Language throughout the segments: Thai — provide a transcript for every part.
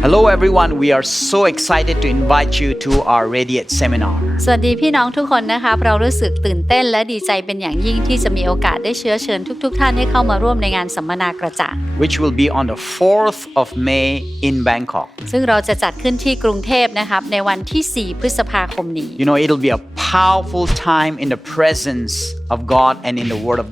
Hello, everyone. We are so excited to invite you to our Radiate seminar, สวัสดีพี่น้องทุกคนนะครับเรารู้สึกตื่นเต้นและดีใจเป็นอย่างยิ่งที่จะมีโอกาสได้เชื้อเชิญทุกๆท่านให้เข้ามาร่วมในงานสัมมนากระจ่าง which will be on the 4th of May in Bangkok. ซึ่งเราจะจัดขึ้นที่กรุงเทพนะครับในวันที่ 4 พฤษภาคมนี้ You know, it'll be a powerful time in the presence of God and in the Word of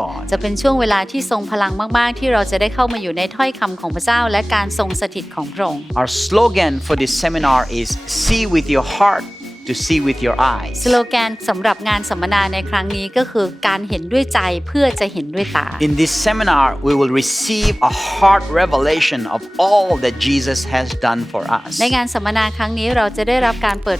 God. จะเป็นช่วงเวลาที่ทรงพลังมาก ๆ ที่เราจะได้เข้ามาอยู่ในถ้อยคำของพระเจ้า และการทรงสถิตของพระองค์ Our slogan for this seminar is See with your heart to see with your eyes. สโลแกนสำหรับงานสัมมนาในครั้งนี้ก็คือการเห็นด้วยใจเพื่อจะเห็นด้วยตา In this seminar, we will receive a heart revelation of all that Jesus has done for us. ในงานสัมมนาครั้งนี้เราจะได้รับการเปิด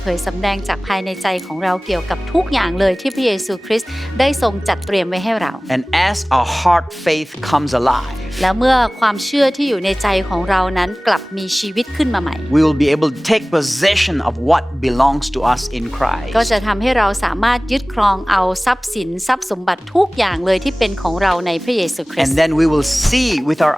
เผยสำแดงจากภายในใจของเราเกี่ยวกับทุกอย่างเลยที่พระเยซูคริสต์ได้ทรงจัดเตรียมไว้ให้เรา And as our heart faith comes alive, แล้วเมื่อความเชื่อที่อยู่ในใจของเรานั้นกลับมีชีวิตขึ้นมาใหม่ we will be able to take possession of what belongs to us in ก็ Christ. จะทำให้เราสามารถยึดครองเอาทรัพย์สินทรัพย์สมบัติทุกอย่างเลยที่เป็นของเราในพระเยซูคริส And ต์ then we will see with our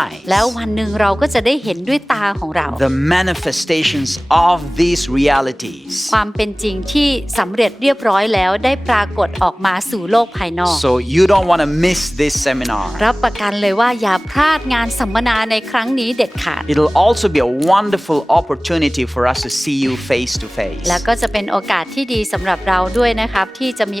eyes แล้ววันหนึ่งเราก็จะได้เห็นด้วยตาของเรา the manifestations of these realities. ความเป็นจริงที่สำเร็จเรียบร้อยแล้วได้ปรากฏออกมาสู่โลกภายนอก So you don't want to miss this seminar. รับประกันเลยว่าอย่าพลาดงานสัมมนาในครั้งนี้เด็ดขาด It'll also be a wonderful opportunity for us to see you face to face. แล้วก็จะเป็นโอกาสที่ดีสำหรับเราด้วยนะครับ ที่จะมี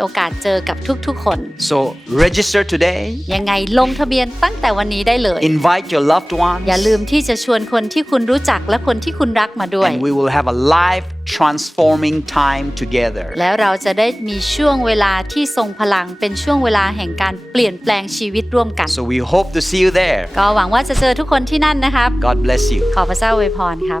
โอกาสเจอกับทุกๆคน So register today, ยังไงลงทะเบียนตั้งแต่วันนี้ได้เลย invite your loved ones, อย่าลืมที่จะชวนคนที่คุณรู้จักและคนที่คุณรักมาด้วย and we will have a live transforming time together. แล้วเราจะได้มีช่วงเวลาที่ทรงพลังเป็นช่วงเวลาแห่งการเปลี่ยนแปลงชีวิตร่วมกัน So we hope to see you there. ก็หวังว่าจะเจอทุกคนที่นั่นนะครับ God bless you. ขอพระเจ้าอวยพรครั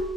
บ